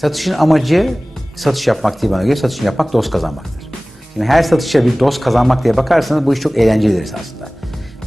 Satışın amacı satış yapmak değil bana göre. Satışın yapmak dost kazanmaktır. Şimdi her satışa bir dost kazanmak diye bakarsanız bu iş çok eğlencelidir esasında.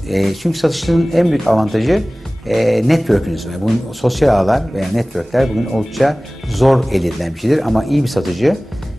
E, çünkü satışın en büyük avantajı e, network'ünüz. Yani bugün sosyal ağlar veya network'ler bugün oldukça zor elde edilen bir şeydir. Ama iyi bir satıcı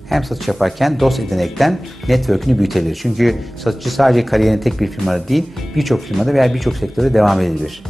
hem satış yaparken dost edinekten network'ünü büyütebilir. Çünkü satıcı sadece kariyerin tek bir firmada değil, birçok firmada veya birçok sektörde devam edebilir.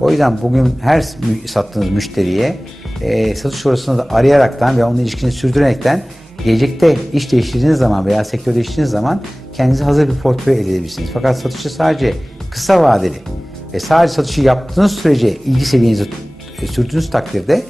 O yüzden bugün her sattığınız müşteriye e, satış sonrasında da arayaraktan ve onunla ilişkini sürdürerekten gelecekte iş değiştirdiğiniz zaman veya sektör değiştirdiğiniz zaman kendinize hazır bir portföy elde edebilirsiniz. Fakat satışı sadece kısa vadeli ve sadece satışı yaptığınız sürece ilgi seviyenizi e, sürdüğünüz takdirde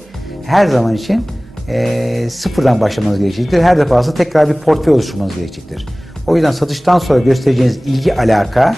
her zaman için e, sıfırdan başlamanız gerekecektir. Her defasında tekrar bir portföy oluşturmanız gerekecektir. O yüzden satıştan sonra göstereceğiniz ilgi alaka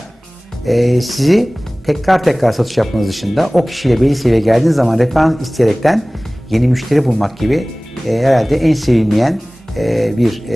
e, sizi tekrar tekrar satış yapmanız dışında o kişiyle belli seviyeye geldiğiniz zaman referans isteyerekten yeni müşteri bulmak gibi e, herhalde en sevilmeyen e, bir e,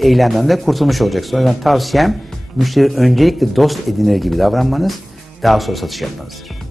eylemden de kurtulmuş olacaksınız. O yüzden tavsiyem müşteri öncelikle dost edinir gibi davranmanız, daha sonra satış yapmanızdır.